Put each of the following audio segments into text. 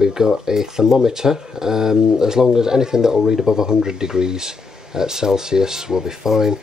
We've got a thermometer, um, as long as anything that will read above 100 degrees uh, Celsius will be fine.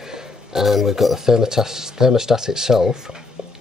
And we've got the thermostat, thermostat itself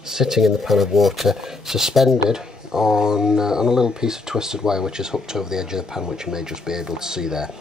sitting in the pan of water, suspended on, uh, on a little piece of twisted wire which is hooked over the edge of the pan, which you may just be able to see there.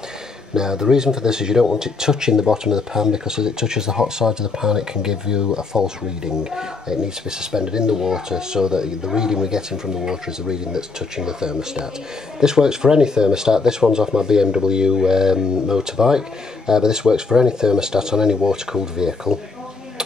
Now the reason for this is you don't want it touching the bottom of the pan because as it touches the hot sides of the pan it can give you a false reading. It needs to be suspended in the water so that the reading we're getting from the water is the reading that's touching the thermostat. This works for any thermostat. This one's off my BMW um, motorbike uh, but this works for any thermostat on any water-cooled vehicle.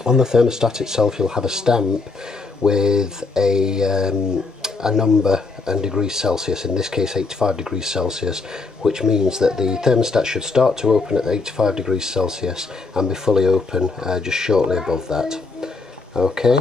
On the thermostat itself you'll have a stamp with a, um, a number and degrees Celsius, in this case 85 degrees Celsius, which means that the thermostat should start to open at 85 degrees Celsius and be fully open uh, just shortly above that. Okay,